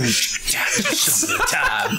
Shoveling time.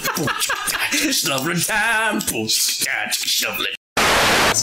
Shoveling time. Shoveling.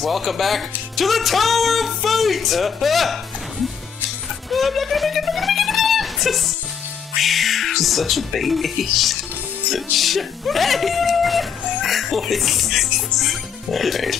Welcome back to the Tower of Fate! Uh, I'm not gonna make it, I'm not gonna make it! She's such a baby. Such a Hey! What is Alright.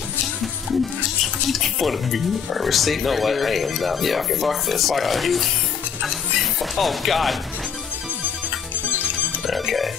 What a me. Alright, we're safe. No, what? I am not Yeah, fucking fuck this fuck guy. you. Oh god. Okay.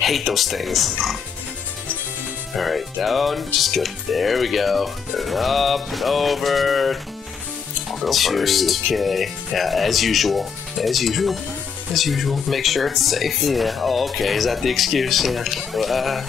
Hate those things. Alright, down. Just go. There we go. And up and over. I'll go Two, first. Okay. Yeah, as usual. As usual. As usual. Make sure it's safe. Yeah. Oh, okay. Is that the excuse? Yeah. Uh,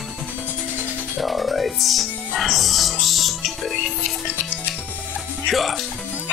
all right. So stupid. Yeah.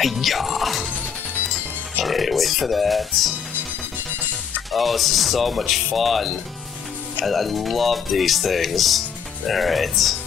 Hiya. Okay, wait for that. Oh, this is so much fun. I, I love these things. All right.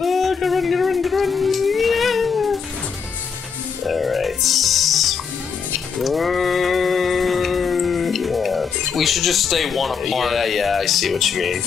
Oh, good run, good run, good run. Yeah. All right. Mm, yeah. We should just stay one apart. Yeah, yeah, I see what you mean.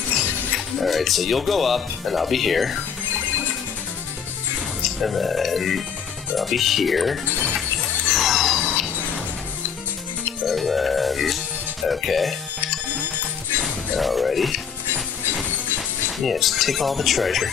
Alright, so you'll go up, and I'll be here. And then I'll be here. Okay. Alrighty. Yeah, just take all the treasure.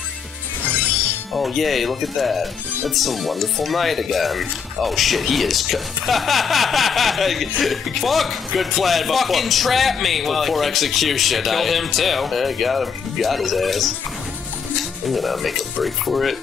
Oh, yay, look at that. It's a wonderful night again. Oh shit, he is. Fuck! Good plan, but poor, Fucking trap me! Well, poor execution. killed I- him too. I got him. Got his ass. I'm gonna make a break for it.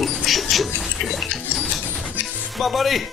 Ooh, shit, shit. Come on. My buddy!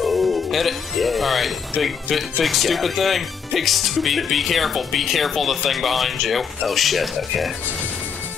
Oh. Hit it. Yeah. Alright, big, big, big stupid thing. Big stupid. Be, be careful, be careful of the thing behind you. Oh shit, okay.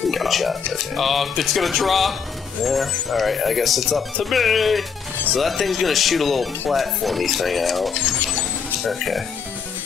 Ooh, good shot, okay. Uh, it's gonna drop. Yeah, alright, I guess it's up to me. So that thing's gonna shoot a little platformy thing out. Okay.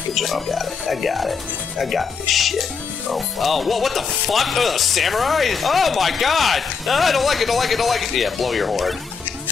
Good job. I got it. I got it. I got this shit. Oh, oh what, what the fuck? Oh, samurai? Oh my god! No, I don't like it, don't like it, don't like it. Yeah, blow your horn.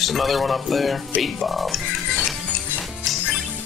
There's another one up there. Bait bomb.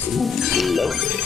Ooh, lovely.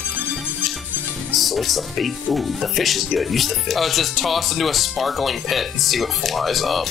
So what's the bait? Ooh, the fish is good. Use the fish. Oh, it's just toss into a sparkling pit and see what flies up.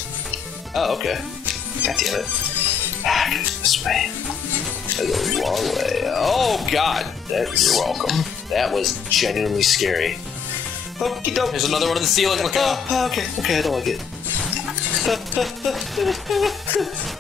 Oh, okay. God damn it. Ah, I gotta go this way. Go the wrong way. Oh, God. That's, You're welcome. That was genuinely scary. Okie doke. There's another one in the ceiling. Look out. Oh, okay. Okay, I don't like it.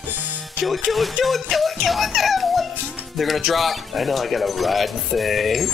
kill it, kill it, kill it, kill it, kill it. They're gonna drop. I know I gotta ride the thing.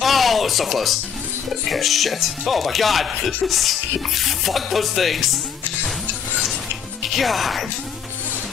Oh, so close. Okay. Shit. Oh my god. Fuck those things. God.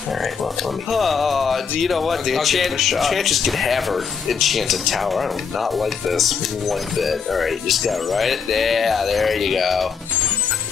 Alright, well, let me. Oh, you know what? The I'll give it a enchant- shot. Can have her enchanted tower. I do not like this one bit. Alright, just gotta ride it. Yeah, there you go.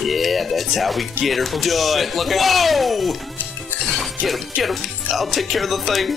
Yeah, that's how we get her oh, done. Oh, look out. Get him, get him. I'll take care of the thing.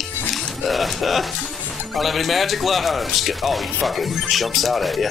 I don't have any magic left. Oh, just kidding. Oh, he fucking jumps out at you.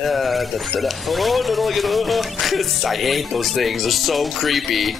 Uh, da, da, da. Oh, no, no, no, no. I hate those things. They're so creepy.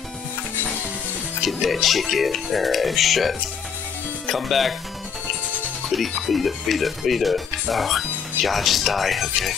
Get that chicken. Alright, shit. Come back. Beat it, beat it, beat it, beat it. Oh, God, just die. Okay.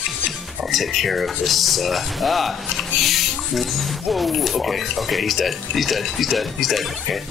I'll take care of this. Uh, ah! Whoa, okay, okay, he's dead. He's dead. He's dead. He's dead. Okay.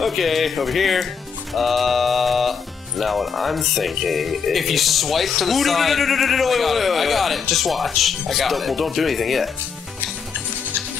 Okay, over here. Uh, now what I'm thinking is... If you swipe to the Ooh, side, no, no, no, no, no, I got it. I got it. Just watch. I got don't, it. Well, don't do anything yet.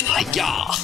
Hiya!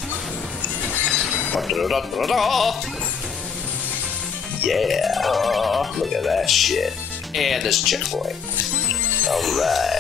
Yeah. Look at that shit. And this checkpoint. Alright.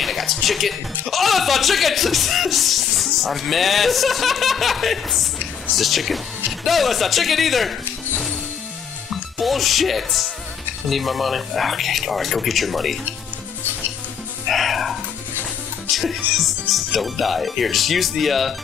And I got some chicken. Oh, that's not chicken! I missed. is this chicken? No, that's not chicken either! Bullshit! I need my money. Okay, alright, go get your money. Just don't die. Here, just use the, uh...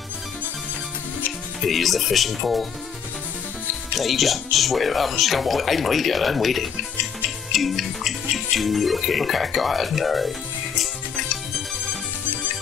Use the fishing pole. No, you just, just wait. I'm just gonna walk. I'm waiting, I'm waiting. Do, do, do, do. Okay. Okay, go ahead. Alright.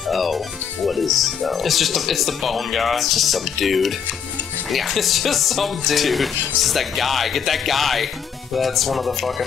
Oh, what is... No. It's just the, it's the bone guy. It's just some dude. Yeah. It's just some dude. Dude, this is that guy. Get that guy. That's one of the fucking.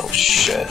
Oh shit.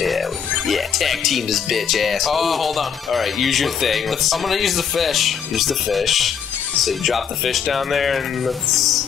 Yeah, yeah. Tag team this bitch ass. Oh, hold on. All right, use your thing. Let's I'm gonna use the fish. use the fish. So you drop the fish down there, and let's.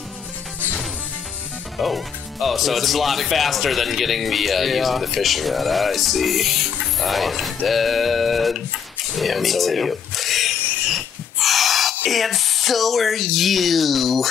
Oh. Oh, so it's a lot faster than getting the uh, Yeah. using the fishing rod. I see. I am dead. Yeah, me so are too. you. And so are you.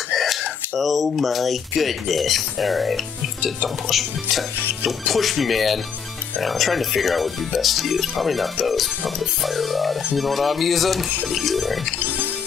Oh my goodness. Alright. Don't push me. Don't push me, man. I'm trying to figure out what would be best to use. Probably not those. Probably fire rod. You know what I'm using? Either.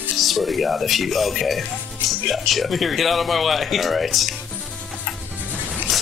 Swear to God, if you. Okay. Gotcha. Here, get out of my way. Alright.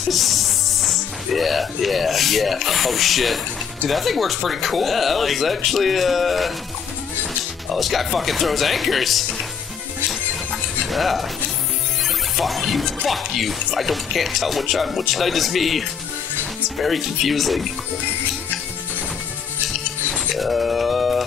yeah, yeah, yeah. Oh shit. Dude, that thing works pretty cool. Yeah, that Like, was actually, uh. Oh, this guy fucking throws anchors. Ah. Fuck you, fuck you. I don't can't tell which I'm, which knight is me. It's very confusing. Uh.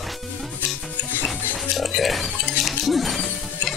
Okay.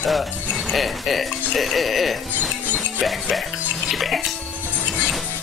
Uh. Eh, eh, eh, eh, eh. Back, back. Get back.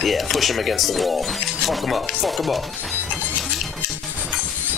Yeah, push him against the wall. Fuck him up. Fuck him up.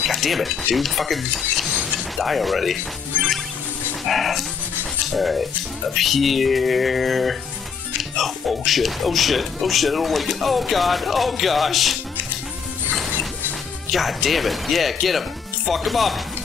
God damn it, dude. Fucking die already. Alright. Up here. Oh shit. Oh shit. Oh shit. I don't like it. Oh god. Oh gosh. God damn it. Yeah, get him. Fuck him up.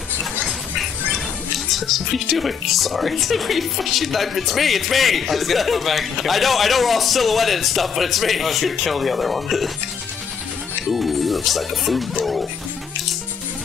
What are you doing? Sorry. what are you pushing that? It's me. It's me. I was gonna go back and I know. I know we're all silhouetted and stuff, but it's me. I was gonna kill the other one. Ooh, looks like a food bowl.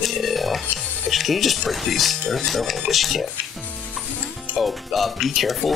Yeah. Actually, can you just break these? No, I guess you can't. Oh, uh, be careful.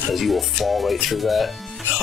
Because you will fall right through that.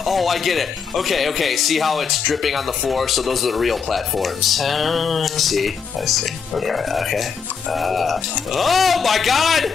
Oh, I get it. Okay, okay. See how it's dripping on the floor? So those are the real platforms. Um, See? I see. Yeah, okay. Uh, oh my god!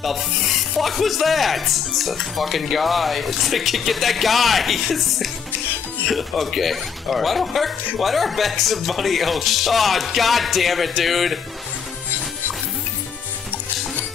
The fuck was that? It's that fucking guy. Get that guy! okay, alright. Why do our why do our bags of money? Oh shit! Oh, god damn it, dude!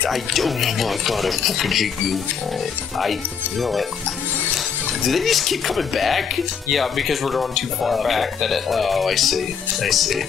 I don't. Oh my god, I fucking hate you. I. You know what? Do they just keep coming back? Yeah, because we're going too far oh, Okay. back. That it. Oh, I see. I see.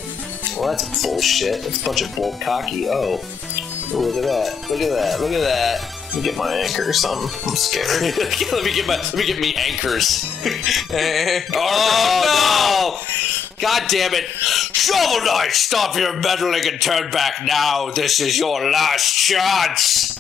Well, that's bullshit. That's a bunch of bull cocky. Oh. Oh, Look at that. Look at that. Look at that. Let me get my anchors. I'm, I'm scared. let me get my. Let me get me anchors. Oh, no! God damn it! Shovel Knight, stop your meddling and turn back now. This is your last chance.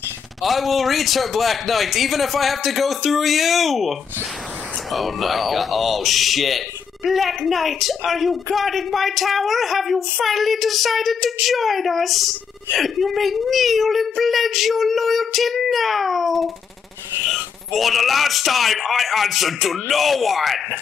I will reach her, Black Knight, even if I have to go through you. Oh no! Oh shit! Black Knight, are you guarding my tower? Have you finally decided to join us? You may kneel and pledge your loyalty now. For the last time, I answered to no one.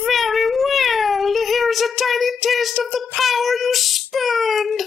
Very well. Here is a tiny taste of the power you spurned.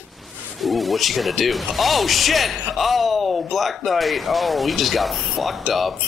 Ooh, what's she gonna do? Oh shit! Oh, Black Knight. Oh, he just got fucked up.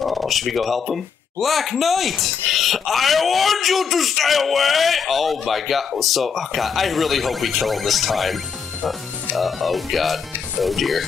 Oh, should we go help him? Black Knight. I warned you to stay away! Oh my god. So, oh god, I really hope we kill him this time. Uh, uh, oh god. Oh dear.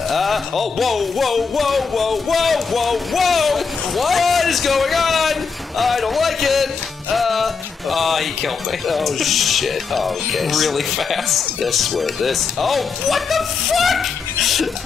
Uh, oh, whoa, whoa, whoa, whoa, whoa, whoa, whoa! What is going on? I don't like it. Uh, Ah, he killed me. oh shit. Oh, okay. Really fast. This where this. Oh, what the fuck?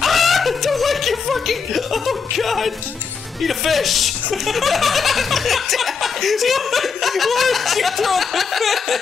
Ah, don't like your fucking. Oh god. Eat a fish. Why did you throw the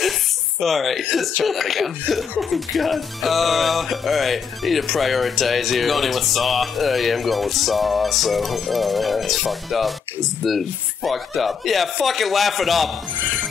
fish? All right, let's try that again. oh god. Uh, All right, need to prioritize here. going in with saw. Oh yeah, I'm going with Saw. So, oh yeah, it's fucked up. This dude's fucked up. Yeah, fucking laugh it up.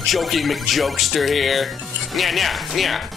Joking McJokester here. Yeah, yeah, yeah.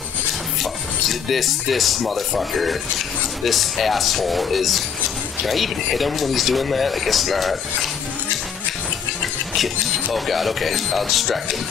This this motherfucker, this asshole is. Can I even hit him when he's doing that? I guess not. Kid- Oh god. Okay, I'll distract him.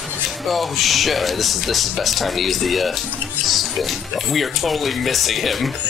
Oh shit! Right, this is this is best time to use the uh, spin. We are totally missing him.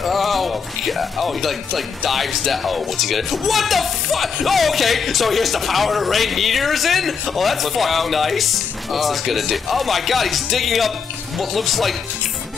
Oh, Oh god! Oh, he like like dives down. Oh, what's he gonna? What the fuck? Oh, okay. So here's the power to rain meteors in. Oh, that's Look fucking out. nice. What's Uh, this gonna do? Oh my god, he's digging up what looks like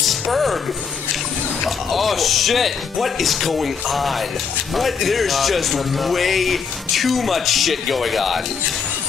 sperm. Oh shit! What is going on? What? There's uh, just way too much shit going on.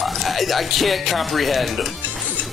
I, I can't comprehend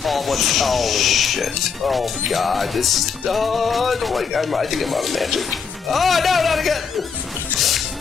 all what's. Oh shit! Oh god! This. Oh, I don't like. I'm, I think I'm out of magic. Oh no! Not again!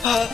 Ho,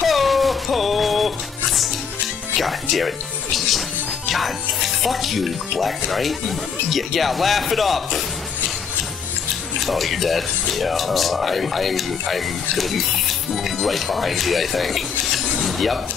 ho, ho. God damn it! God, fuck you, Black Knight. Yeah, yeah laugh it up. Oh, you're dead. Yeah, I'm sorry. I'm, I'm, I'm gonna be right behind you. I think. Yep.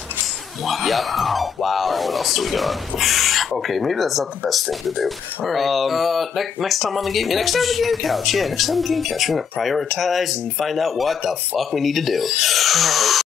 Wow. Yep. Wow. what else do we got? okay, maybe that's not the best thing to do. All right. Um, uh, next, next time on the game. yeah, next time on the game couch. Yeah, next time on the game couch, we're gonna prioritize and find out what the fuck we need to do.